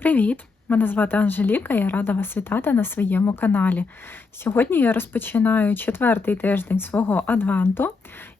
Привіт! Мене звати Анжеліка, я рада вас вітати на своєму каналі. Сьогодні я розпочинаю четвертий тиждень свого адвенту,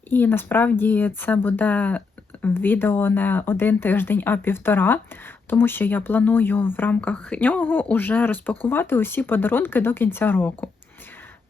і насправді це буде відео не один тиждень, а півтора, тому що я планую в рамках нього уже розпакувати усі подарунки до кінця року.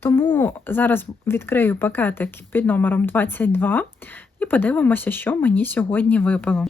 Тому зараз відкрию пакетик під номером 22 і подивимося, що мені сьогодні випало.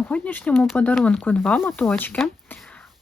Сьогоднішньому подарунку два моточки.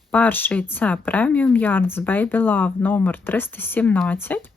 Перший це Premium Yards Baby Love номер 317.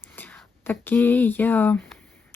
Такий,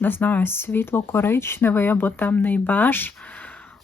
не знаю, світло-коричневий або темний беж.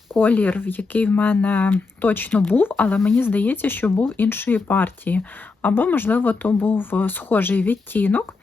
Колір, який в мене точно був, але мені здається, що був іншої партії. Або, можливо, то був схожий відтінок.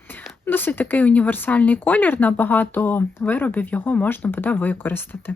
Досить такий універсальний колір, на багато виробів його можна буде використати.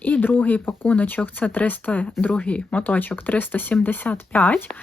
І другий пакуночок це 300, другий моточок 375.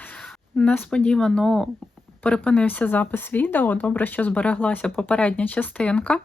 Несподівано перепинився запис відео. Добре, що збереглася попередня частинка.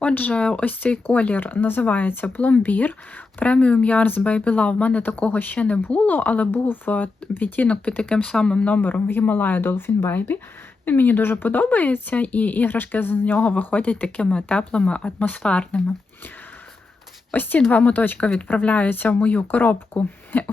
Отже, ось цей колір називається пломбір. Premium Yards Baby Love. У мене такого ще не було, але був е, відтінок під таким самим номером в Himalaya Dolphin Baby. Він мені дуже подобається, і іграшки з нього виходять такими теплими, атмосферними. Ось ці два моточка відправляються в мою коробку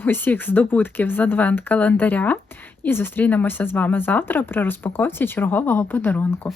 усіх здобутків з адвент календаря. І зустрінемося з вами завтра при розпаковці чергового подарунку.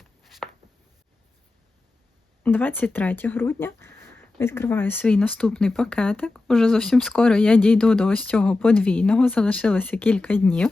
23 грудня відкриваю свій наступний пакетик. Уже зовсім скоро я дійду до ось цього подвійного, залишилося кілька днів.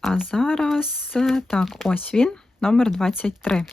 А зараз, так, ось він, номер 23.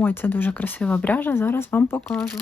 Ой, це дуже красива бряжа, зараз вам покажу.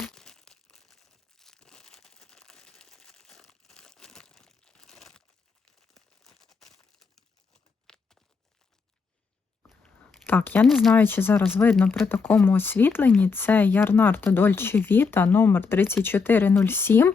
Так, я не знаю, чи зараз видно при такому освітленні. Це Ярнарто Дольче Віта номер 3407.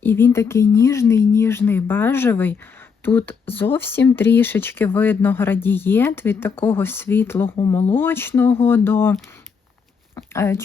І він такий ніжний, ніжний, бежевий. Тут зовсім трішечки видно градієнт від такого світлого молочного до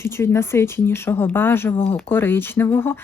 чуть-чуть насиченішого, бежевого, коричневого.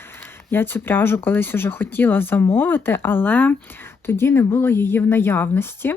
Я цю пряжу колись уже хотіла замовити, але тоді не було її в наявності.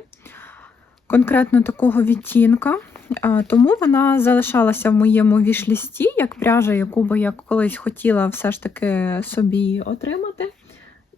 Конкретно такого відтінка. Е, тому вона залишалася в моєму вішлісті, як пряжа, яку би я колись хотіла все ж таки собі отримати.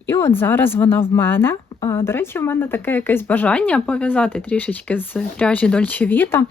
І от зараз вона в мене. Е, до речі, в мене таке якесь бажання пов'язати трішечки з пряжі Vita.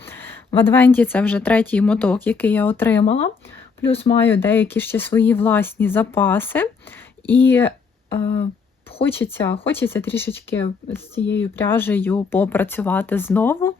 В Адвенті це вже третій моток, який я отримала. Плюс маю деякі ще свої власні запаси. І е, хочеться хочеться трішечки з цією пряжею попрацювати знову.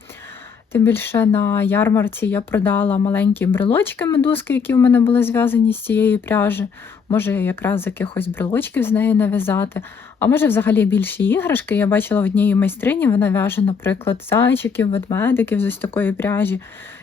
Тим більше на ярмарці я продала маленькі брелочки медузки, які в мене були зв'язані з цією пряжі. Може, якраз якихось брелочків з неї нав'язати. А може, взагалі більші іграшки. Я бачила в одній майстрині, вона в'яже, наприклад, зайчиків, ведмедиків з ось такої пряжі.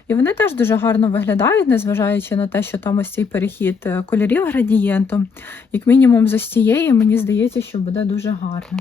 І вони теж дуже гарно виглядають, незважаючи на те, що там ось цей перехід е, кольорів градієнтом. Як мінімум, з ось цієї, мені здається, що буде дуже гарно.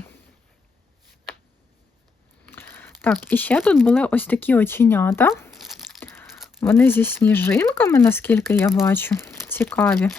Так, і ще тут були ось такі оченята. Вони зі сніжинками, наскільки я бачу, цікаві.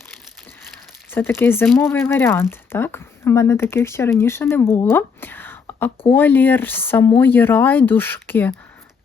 Це такий зимовий варіант, так? У мене таких ще раніше не було. А колір самої райдушки.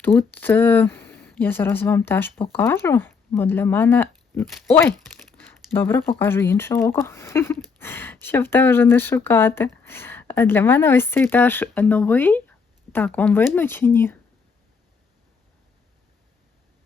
Тут е, я зараз вам теж покажу, бо для мене. Ой! Добре, покажу інше око, щоб те вже не шукати. Для мене ось цей теж новий. Так, вам видно чи ні?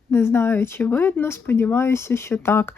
Не знаю, чи видно, сподіваюся, що так.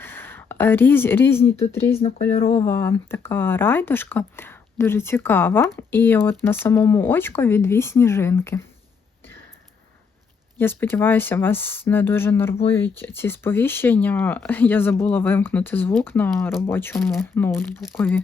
Різ, Різні тут різнокольорова така райдушка, дуже цікава. І от на самому очкові дві сніжинки. Я сподіваюся, вас не дуже нервують ці сповіщення. Я забула вимкнути звук на робочому ноутбукові.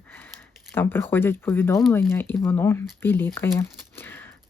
Там приходять повідомлення і воно пілікає.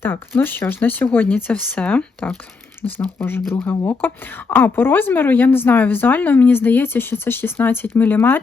Так, ну що ж, на сьогодні це все. Так, знаходжу друге око. А по розміру, я не знаю, візуально мені здається, що це 16 мм,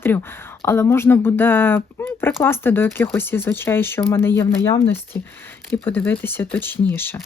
але можна буде прикласти до якихось із очей, що в мене є в наявності, і подивитися точніше.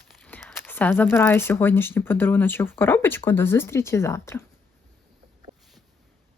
Все, забираю сьогоднішній подаруночок в коробочку. До зустрічі завтра.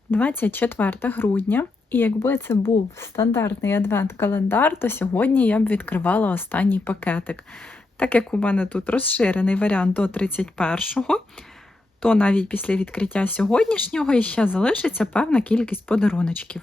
24 грудня. І якби це був стандартний адвент-календар, то сьогодні я б відкривала останній пакетик. Так як у мене тут розширений варіант до 31-го, то навіть після відкриття сьогоднішнього іще залишиться певна кількість подаруночків.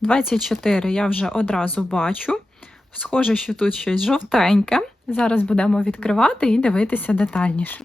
24 я вже одразу бачу. Схоже, що тут щось жовтеньке. Зараз будемо відкривати і дивитися детальніше.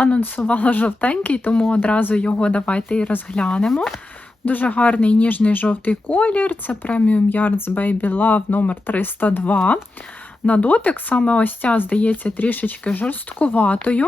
Анонсувала жовтенький, тому одразу його давайте і розглянемо. Дуже гарний ніжний жовтий колір. Це Premium Yards Baby Love номер 302. На дотик саме ось ця, здається, трішечки жорсткуватою.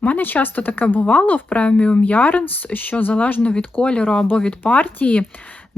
У мене часто таке бувало в Premium Yarns, що залежно від кольору або від партії,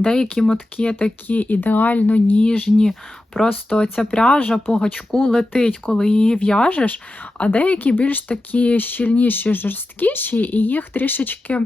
деякі мотки такі ідеально ніжні. Просто ця пряжа по гачку летить, коли її в'яжеш, а деякі більш такі щільніші, жорсткіші, і їх трішечки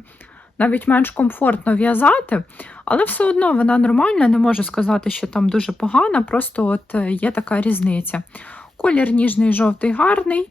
навіть менш комфортно в'язати. Але все одно вона нормальна, не можу сказати, що там дуже погана, просто от є така різниця. Колір ніжний, жовтий, гарний.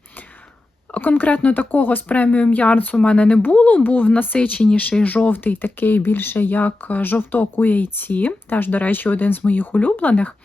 Конкретно такого з преміум ярдс у мене не було, був насиченіший жовтий, такий більше як жовток у яйці. Теж, до речі, один з моїх улюблених.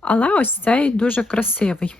Але ось цей дуже красивий.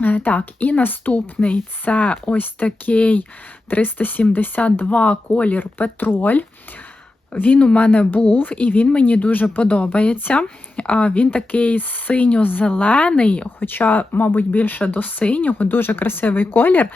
Е, Так, і наступний це ось такий 372 колір Петроль. Він у мене був і він мені дуже подобається. Він такий синьо-зелений, хоча, мабуть, більше до синього, дуже красивий колір.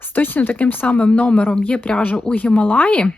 З точно таким самим номером є пряжа у Гімалаї,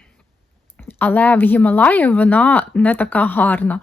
але в Гімалаї вона не така гарна.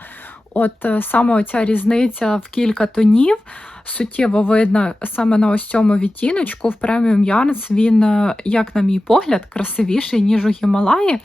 От е, саме оця різниця в кілька тонів суттєво видно саме на ось цьому відтіночку в Premium Yarns він, е, як на мій погляд, красивіший, ніж у Гімалаї.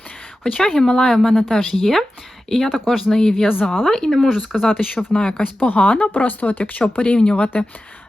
Хоча Гімалая в мене теж є, і я також з неї в'язала, і не можу сказати, що вона якась погана. Просто от якщо порівнювати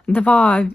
два е,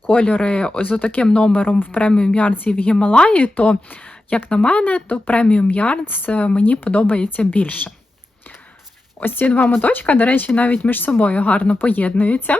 кольори з таким номером в Premium Yarns і в Гімалаї, то, як на мене, то Premium Yarns е, мені подобається більше. Ось ці два моточка, до речі, навіть між собою гарно поєднуються.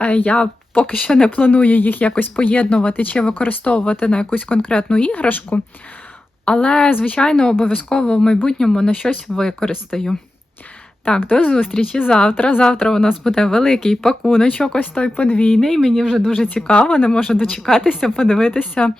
Е, Я поки що не планую їх якось поєднувати чи використовувати на якусь конкретну іграшку. Але, звичайно, обов'язково в майбутньому на щось використаю. Так, до зустрічі завтра. Завтра у нас буде великий пакуночок, ось той подвійний. Мені вже дуже цікаво, не можу дочекатися, подивитися,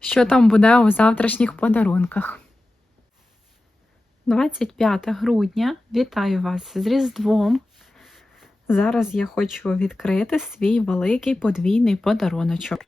що там буде у завтрашніх подарунках. 25 грудня. Вітаю вас з Різдвом. Зараз я хочу відкрити свій великий подвійний подаруночок.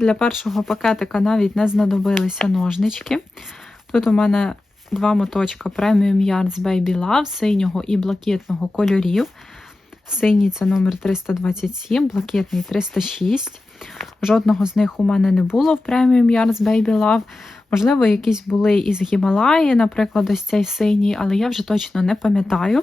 Для першого пакетика навіть не знадобилися ножнички. Тут у мене два моточка Premium Yards Baby Love синього і блакитного кольорів. Синій це номер 327, блакитний 306. Жодного з них у мене не було в Premium Yards Baby Love. Можливо, якісь були із Гімалаї, наприклад, ось цей синій, але я вже точно не пам'ятаю.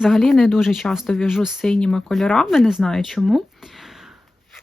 Взагалі не дуже часто в'яжу з синіми кольорами, не знаю чому.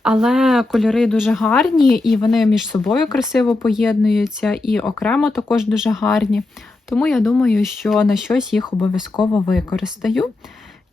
Але кольори дуже гарні, і вони між собою красиво поєднуються, і окремо також дуже гарні. Тому я думаю, що на щось їх обов'язково використаю.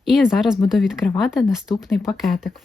І зараз буду відкривати наступний пакетик.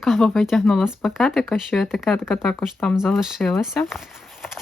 Цікаво витягнула з пакетика, що етикетка також там залишилася.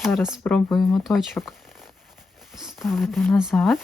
Зараз спробую моточок ставити назад.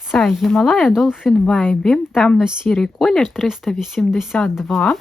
Це Himalaya Dolphin Baby, темно-сірий колір 382.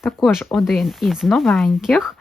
Також один із новеньких.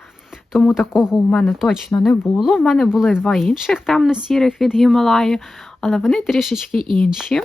Тому такого у мене точно не було. У мене були два інших темно-сірих від Гімалаї, але вони трішечки інші.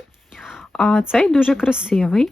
А цей дуже красивий.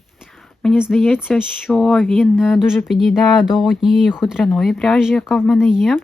Мені здається, що він е, дуже підійде до однієї хутряної пряжі, яка в мене є.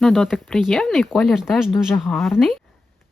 На дотик приємний, колір теж дуже гарний.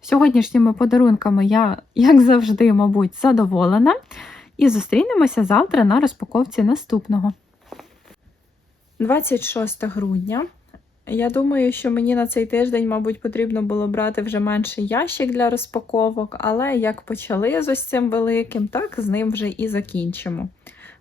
Сьогоднішніми подарунками я, як завжди, мабуть, задоволена. І зустрінемося завтра на розпаковці наступного. 26 грудня. Я думаю, що мені на цей тиждень, мабуть, потрібно було брати вже менший ящик для розпаковок, але як почали з ось цим великим, так з ним вже і закінчимо.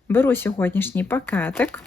Беру сьогоднішній пакетик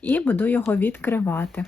і буду його відкривати.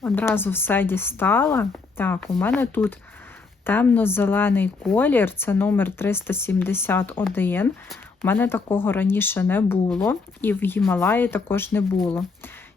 Одразу все дістала. Так, у мене тут темно-зелений колір, це номер 371. У мене такого раніше не було, і в Гімалаї також не було.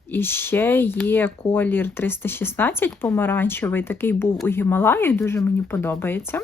І ще є колір 316 помаранчевий, такий був у Гімалаї, дуже мені подобається.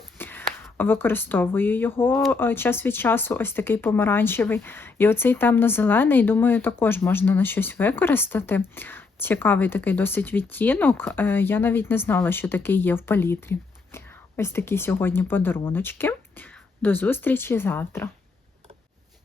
Використовую його е, час від часу, ось такий помаранчевий. І оцей темно-зелений, думаю, також можна на щось використати. Цікавий такий досить відтінок. Е, Я навіть не знала, що такий є в палітрі. Ось такі сьогодні подаруночки. До зустрічі завтра.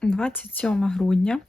27 грудня.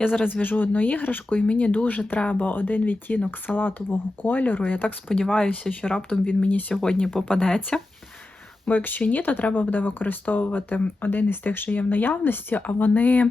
Я зараз в'яжу одну іграшку, і мені дуже треба один відтінок салатового кольору. Я так сподіваюся, що раптом він мені сьогодні попадеться. Бо якщо ні, то треба буде використовувати один із тих, що є в наявності, а вони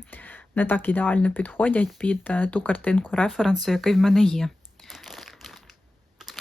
не так ідеально підходять під е, ту картинку референсу, який в мене є.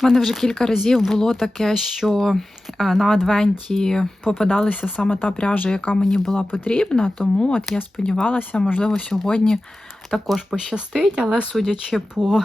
У мене вже кілька разів було таке, що е, на адвенті попадалася саме та пряжа, яка мені була потрібна, тому от я сподівалася, можливо, сьогодні також пощастить, але судячи по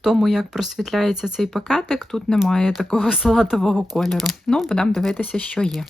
тому, як просвітляється цей пакетик, тут немає такого салатового кольору. Ну, будемо дивитися, що є.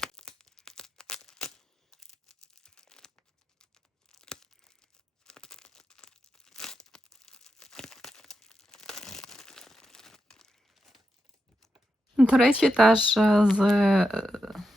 До речі, теж е, з, е,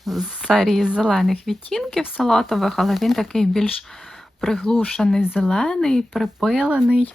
з серії зелених відтінків салатових, але він такий більш приглушений зелений, припилений.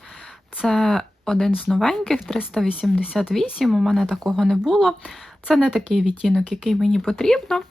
Це один з новеньких 388. У мене такого не було. Це не такий відтінок, який мені потрібно.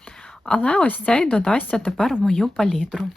Але ось цей додасться тепер в мою палітру.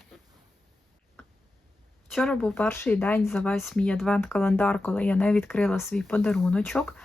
Вчора був перший день за весь мій адвент-календар, коли я не відкрила свій подаруночок.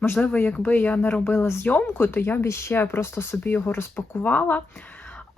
Можливо, якби я не робила зйомку, то я б ще просто собі його розпакувала.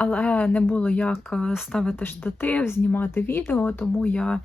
Але не було як е, ставити штатив, знімати відео, тому я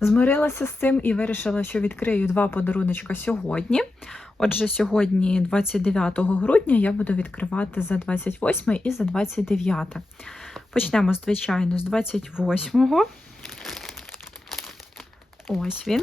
змирилася з цим і вирішила, що відкрию два подаруночка сьогодні. Отже, сьогодні, 29 грудня, я буду відкривати за 28 і за 29. Почнемо, звичайно, з 28. Ось він.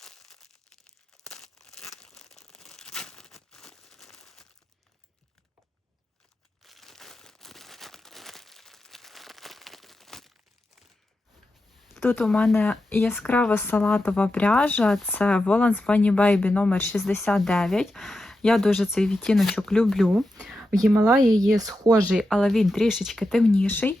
Тут у мене яскрава салатова пряжа, це Volans Bunny Baby номер 69. Я дуже цей відтіночок люблю. В Гімалаї є схожий, але він трішечки темніший.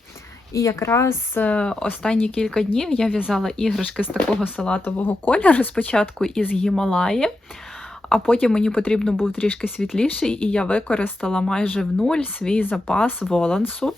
І якраз е, останні кілька днів я в'язала іграшки з такого салатового кольору, спочатку із Гімалаї, а потім мені потрібно був трішки світліший, і я використала майже в нуль свій запас волансу.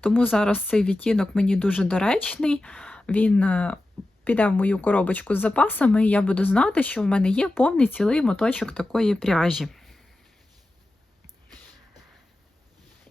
Тому зараз цей відтінок мені дуже доречний. Він е, піде в мою коробочку з запасами, і я буду знати, що в мене є повний цілий моточок такої пряжі.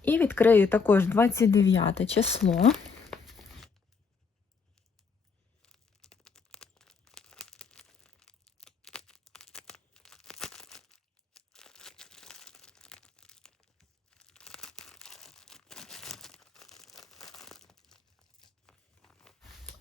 І відкрию також 29 число.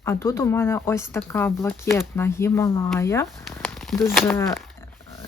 А тут у мене ось така блакетна Гімалая. Дуже е,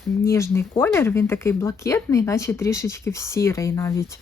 ніжний колір, він такий блакетний, наче трішечки в сірий навіть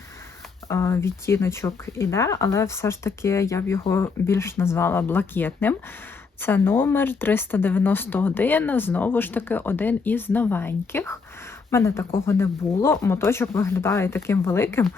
е, відтіночок іде, але все ж таки я б його більш назвала блакетним. Це номер 391, знову ж таки, один із новеньких. У мене такого не було. Моточок виглядає таким великим.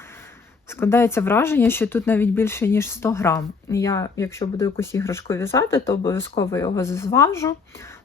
Складається враження, що тут навіть більше, ніж 100 грам. Я, якщо буду якусь іграшку в'язати, то обов'язково його зважу.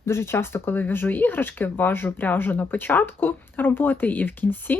Дуже часто, коли в'яжу іграшки, важу пряжу на початку роботи і в кінці,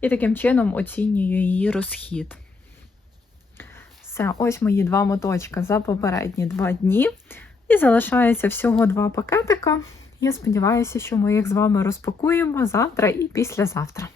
і таким чином оцінюю її розхід. Все, ось мої два моточка за попередні два дні. І залишається всього два пакетика. Я сподіваюся, що ми їх з вами розпакуємо завтра і післязавтра.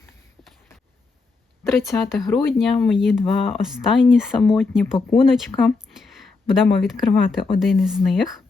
30 грудня мої два останні самотні пакуночка. Будемо відкривати один із них.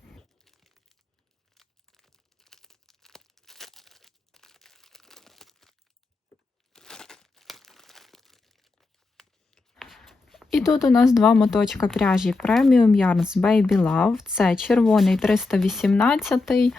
І тут у нас два моточка пряжі Premium Yarns Baby Love. Це червоний 318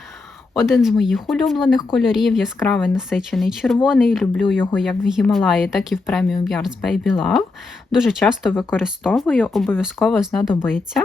один з моїх улюблених кольорів, яскравий насичений червоний. Люблю його як в Гімалаї, так і в Premium Yarns Baby Love. Дуже часто використовую, обов'язково знадобиться.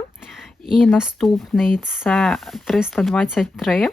І наступний це 323.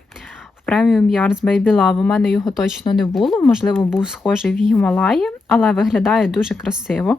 В Premium Yarns Baby Love у мене його точно не було, можливо, був схожий в Гімалаї, але виглядає дуже красиво.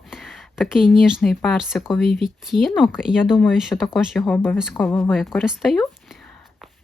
Такий ніжний персиковий відтінок. Я думаю, що також його обов'язково використаю.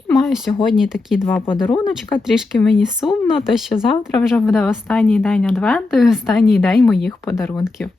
Маю сьогодні такі два подаруночка. Трішки мені сумно, те, що завтра вже буде останній день адвенту і останній день моїх подарунків.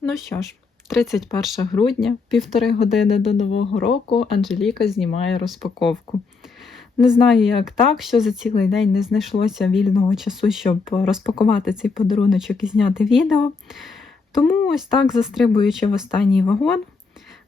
Ну що ж, 31 грудня, півтори години до Нового року, Анжеліка знімає розпаковку. Не знаю, як так, що за цілий день не знайшлося вільного часу, щоб розпакувати цей подаруночок і зняти відео. Тому ось так, застрибуючи в останній вагон,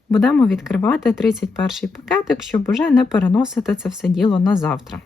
будемо відкривати 31-й пакетик, щоб уже не переносити це все діло на завтра.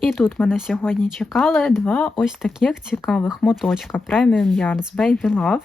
І тут мене сьогодні чекали два ось таких цікавих моточка Premium Yarns Baby Love.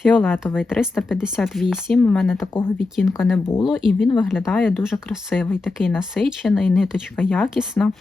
Фіолетовий 358. У мене такого відтінка не було, і він виглядає дуже красивий, такий насичений, ниточка якісна.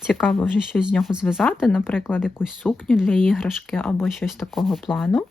Цікаво вже щось з нього зв'язати, наприклад, якусь сукню для іграшки або щось такого плану.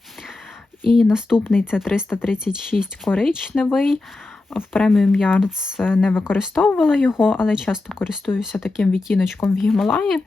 І наступний це 336 коричневий. В Premium Yards не використовувала його, але часто користуюся таким відтіночком в Гімалаї.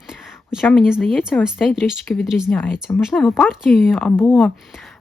Хоча, мені здається, ось цей трішки відрізняється. Можливо, партією, або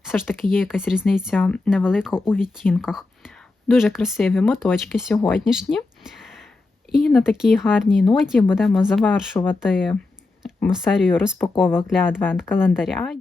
все ж таки є якась різниця невелика у відтінках. Дуже красиві моточки сьогоднішні. І на такій гарній ноті будемо завершувати серію розпаковок для адвент-календаря.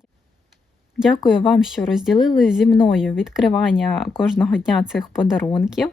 Дякую вам, що розділили зі мною відкривання кожного дня цих подарунків.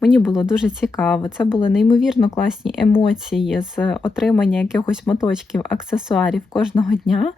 Мені було дуже цікаво. Це були неймовірно класні емоції з отримання якихось моточків, аксесуарів кожного дня.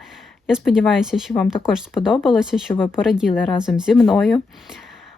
Я сподіваюся, що вам також сподобалося, що ви пораділи разом зі мною.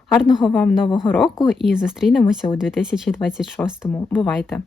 Гарного вам нового року і зустрінемося у 2026-му. Бувайте!